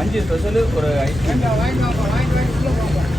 அஞ்சு ஸ்பெஷலு ஒரு ஐஸ்கிரீம் வாங்கிட்டு வாங்கிட்டு வாங்கிட்டு உள்ளே போங்க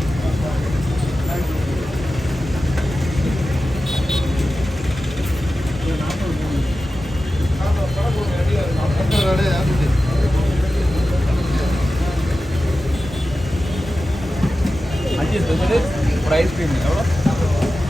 அஞ்சு ஸ்பெஷல் ஒரு ஐஸ்கிரீம் எவ்வளோ?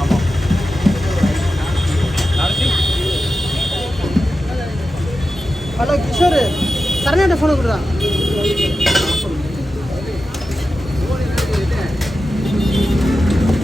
ஆமாம் ஹலோ கிஷோர் சரணியோட ஃபோனை கொடுறா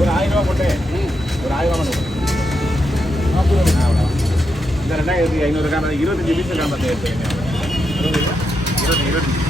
ஒரு ஆயிரம் ரூபா போட்டு ஒரு ஆயிரம் ரூபா இந்த ரெண்டாயிரத்தி ஐநூறு காம இருபத்தஞ்சி பீஸ் இருபது இருபது இருபத்தஞ்சி.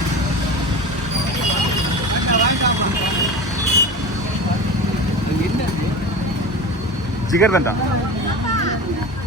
ஜிகர் தண்டா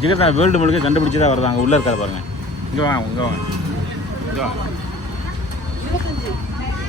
ஜிகர் தான் வேர்ல்டு முழுக்க கண்டுபிடிச்சி தான் வருது அங்கே உள்ளே இருக்காது பாருங்க. இங்கே வாங்க இங்கே வாங்க. இங்கே வாங்க.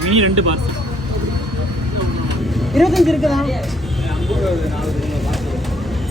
மினி ரெண்டு பார்சல் இருபத்தஞ்சு இருக்குதா?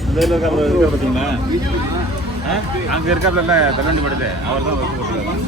இந்த இதில் இருக்க இருக்க பார்த்தீங்களா அங்கே இருக்காப்புல தள்ளாண்டி படுது அவர் தான் ஒர்க் போட்டுருக்காரு.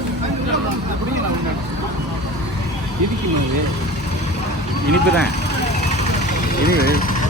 இனிப்பு தான். இனிப்பு.